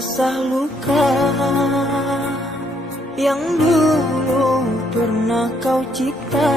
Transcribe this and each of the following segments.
rasa luka yang dulu pernah kau cipta.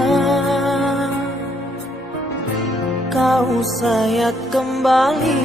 Kau sayat kembali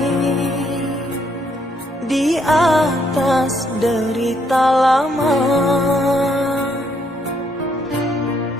di atas derita lama.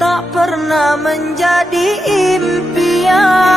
Tak pernah menjadi impian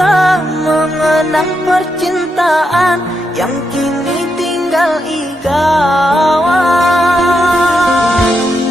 mata mengenang percintaan Yang kini tinggal igawan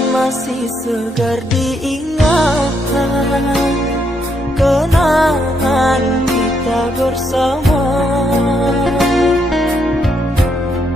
Masih segar diingatan Kenangan kita bersama.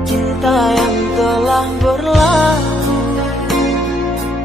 Cinta yang telah berlalu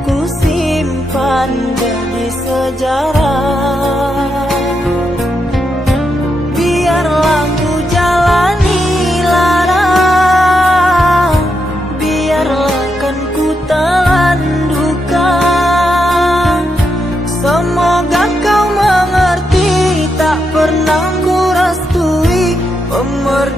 Ku simpan jadi sejarah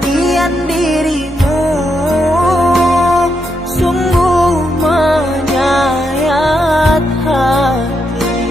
Pemergian dirimu Sungguh menyayat hati.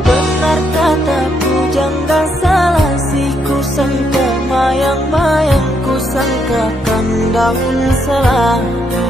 Benar kata pujangga salah si ku sangka mayang-mayang ku sangkakan daun selada.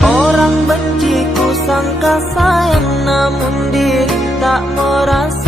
Orang benci ku sangka sayang namun diri tak merasa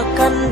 apakan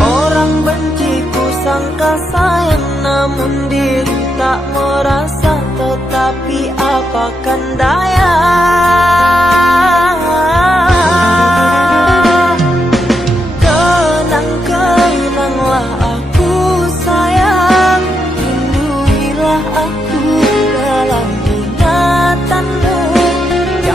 Orang benci ku sangka sayang namun diri tak merasa. Tetapi apakan daya